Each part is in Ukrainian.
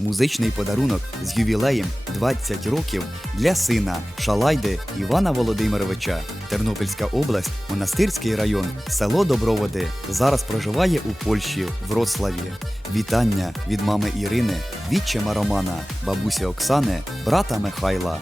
музичний подарунок з ювілеєм 20 років для сина Шалайди Івана Володимировича. Тернопільська область, Монастирський район, село Доброводи. Зараз проживає у Польщі, в Вроцлаві. Вітання від мами Ірини, відчима Романа, бабусі Оксани, брата Михайла.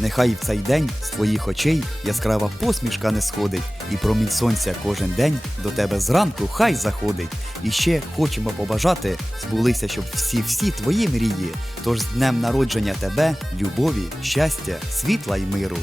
Нехай в цей день з твоїх очей яскрава посмішка не сходить, і промінь сонця кожен день до тебе зранку хай заходить. І ще хочемо побажати, збулися, щоб всі-всі твої мрії. Тож з днем народження тебе, любові, щастя, світла й миру.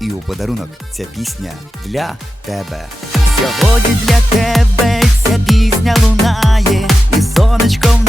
І у подарунок ця пісня для тебе. Сьогодні для тебе ця пісня лунає, і сонечко в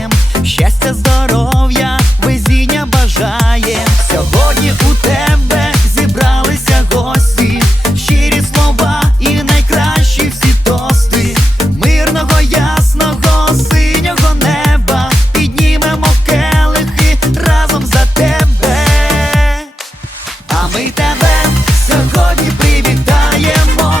ми тебе сьогодні привітаємо,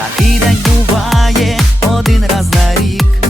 Такий день буває один раз на рік,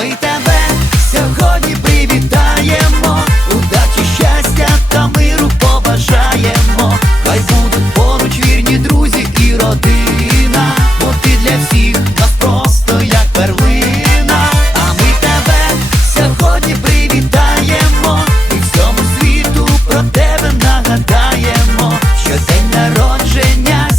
ми тебе сьогодні привітаємо,